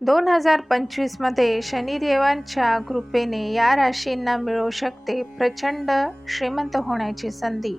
दोन हजार पंचवीसमध्ये शनिदेवांच्या कृपेने या राशींना मिळू शकते प्रचंड श्रीमंत होण्याची संधी.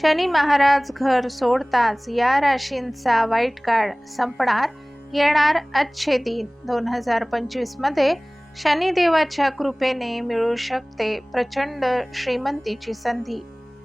शनी महाराज घर सोडताच या राशींचा वाईट काळ संपणार येणार अच्छे दिन. दोन हजार पंचवीसमध्ये शनिदेवाच्या कृपेने मिळू शकते प्रचंड श्रीमंतीची संधी.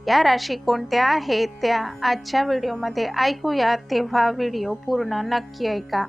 या राशी कोणत्या आहेत त्या आजच्या व्हिडिओमध्ये ऐकूया तेव्हा व्हिडिओ पूर्ण नक्की ऐका.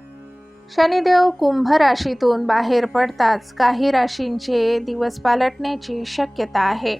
शनिदेव कुंभ राशीतून बाहेर पडताच काही राशींचे दिवस पालटण्याची शक्यता आहे.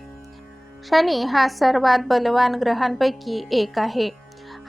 शनी हा सर्वात बलवान ग्रहांपैकी एक आहे.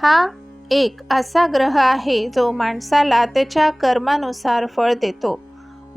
हा एक असा ग्रह आहे जो माणसाला त्याच्या कर्मानुसार फळ देतो.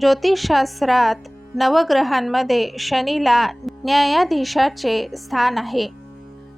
ज्योतिषशास्त्रात नवग्रहांमध्ये शनीला न्यायाधीशाचे स्थान आहे.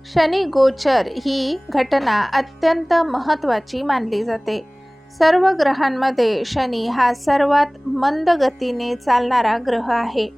शनी गोचर ही घटना अत्यंत महत्त्वाची मानली जाते. सर्व ग्रहांमध्ये शनी हा सर्वात मंद गतीने चालणारा ग्रह आहे.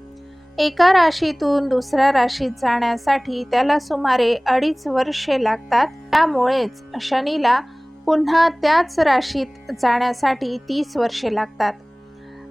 एका राशीतून दुसऱ्या राशीत जाण्यासाठी त्याला सुमारे अडीच वर्षे लागतात. त्यामुळेच शनीला पुन्हा त्याच राशीत जाण्यासाठी तीस वर्षे लागतात.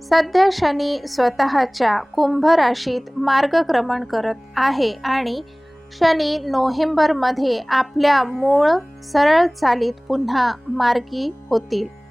सध्या शनी स्वतःच्या कुंभ राशीत मार्गक्रमण करत आहे आणि शनी नोव्हेंबरमध्ये आपल्या मूळ सरळ चालीत पुन्हा मार्गी होतील.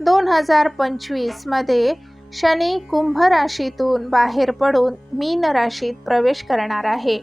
दोन हजार पंचवीसमध्ये शनी कुंभ राशीतून बाहेर पडून मीन राशीत प्रवेश करणार आहे.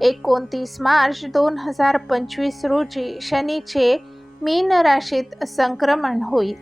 एकोणतीस मार्च दोन हजार पंचवीस रोजी शनीचे मीन राशीत संक्रमण होईल.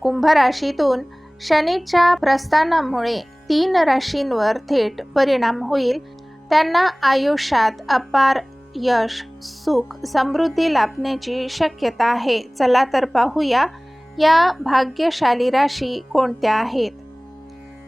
कुंभ राशीतून शनीच्या प्रस्थानामुळे तीन राशींवर थेट परिणाम होईल. त्यांना आयुष्यात अपार यश सुख समृद्धी लाभण्याची शक्यता आहे. चला तर पाहूया या भाग्यशाली राशी कोणत्या आहेत?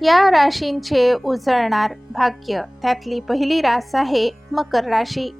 या राशींचे उजळणार भाग्य त्यातली पहिली रास आहे मकर राशी.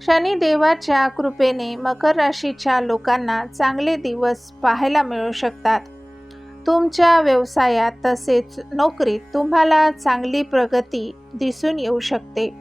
शनिदेवाच्या कृपेने मकर राशीच्या लोकांना चांगले दिवस पाहायला मिळू शकतात. तुमच्या व्यवसायात तसेच नोकरीत तुम्हाला चांगली प्रगती दिसून येऊ शकते.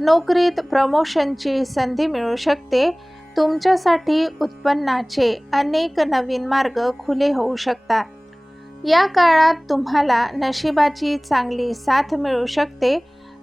नोकरीत प्रमोशनची संधी मिळू शकते. तुमच्यासाठी उत्पन्नाचे अनेक नवीन मार्ग खुले होऊ शकतात. या काळात तुम्हाला नशिबाची चांगली साथ मिळू शकते.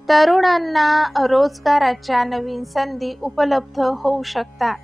तरुणांना रोजगाराच्या नवीन संधी उपलब्ध होऊ शकतात.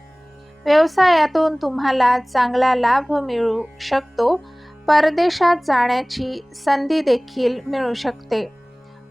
व्यवसायातून तुम्हाला चांगला लाभ मिळू शकतो. परदेशात जाण्याची संधी देखील मिळू शकते.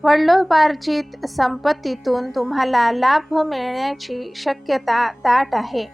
वडिलोपार्जित संपत्तीतून तुम्हाला लाभ मिळण्याची शक्यता दाट आहे.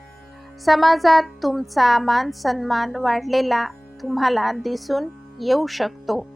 समाजात तुमचा मान सन्मान वाढलेला तुम्हाला दिसून येऊ शकतो.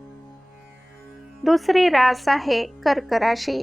दुसरी रास आहे कर्क राशी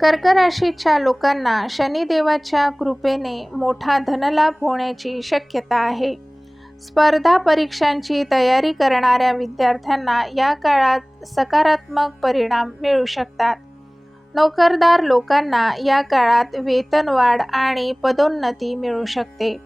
कर्क राशीच्या लोकांना शनिदेवाच्या कृपेने मोठा धनलाभ होण्याची शक्यता आहे. स्पर्धा परीक्षांची तयारी करणाऱ्या विद्यार्थ्यांना या काळात सकारात्मक परिणाम मिळू शकतात. नोकरदार लोकांना या काळात वेतनवाढ आणि पदोन्नती मिळू शकते.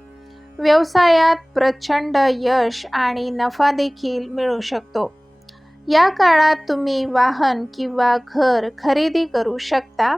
व्यवसायात प्रचंड यश आणि नफा देखील मिळू शकतो. या काळात तुम्ही वाहन किंवा घर खरेदी करू शकता.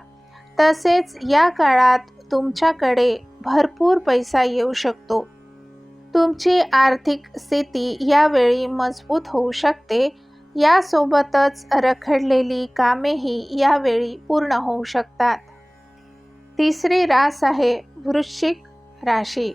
तसेच या काळात तुमच्याकडे भरपूर पैसा येऊ शकतो. तुमची आर्थिक स्थिती यावेळी मजबूत होऊ शकते. यासोबतच रखडलेली कामेही यावेळी पूर्ण होऊ शकतात. तिसरी रास आहे वृश्चिक राशी.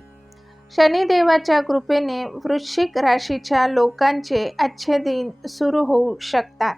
शनिदेवाच्या कृपेने वृश्चिक राशीच्या लोकांचे अच्छे दिन सुरू होऊ शकतात.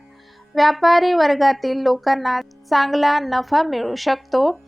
व्यापारी वर्गातील लोकांना चांगला नफा मिळू शकतो.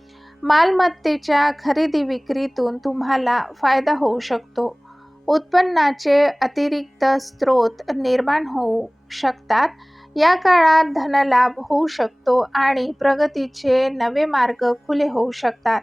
मालमत्तेच्या खरेदी विक्रीतून तुम्हाला फायदा होऊ शकतो. उत्पन्नाचे अतिरिक्त स्रोत निर्माण होऊ शकतात. या काळात धनलाभ होऊ शकतो आणि प्रगतीचे नवे मार्ग खुले होऊ शकतात.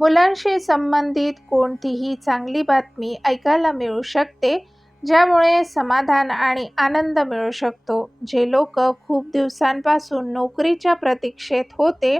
मुलांशी संबंधित कोणतीही चांगली बातमी ऐकायला मिळू शकते ज्यामुळे समाधान आणि आनंद मिळू शकतो. जे लोक खूप दिवसांपासून नोकरीच्या प्रतीक्षेत होते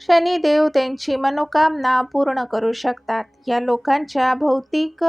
शनिदेव त्यांची मनोकामना पूर्ण करू शकतात. या लोकांच्या भौतिक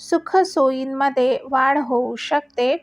सुखसोयींमध्ये वाढ होऊ शकते.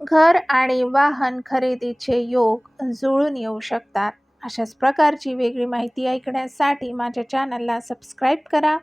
घर आणि वाहन खरेदीचे योग जुळून येऊ शकतात. अशाच प्रकारची वेगळी माहिती ऐकण्यासाठी माझ्या चॅनलला सबस्क्राईब करा.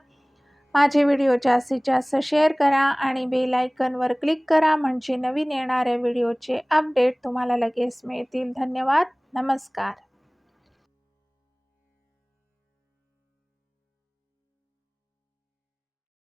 माझे व्हिडिओ जास्तीत जास्त शेअर करा आणि बेल आयकनवर क्लिक करा म्हणजे नवीन येणाऱ्या व्हिडिओचे अपडेट तुम्हाला लगेच मिळतील. धन्यवाद. नमस्कार.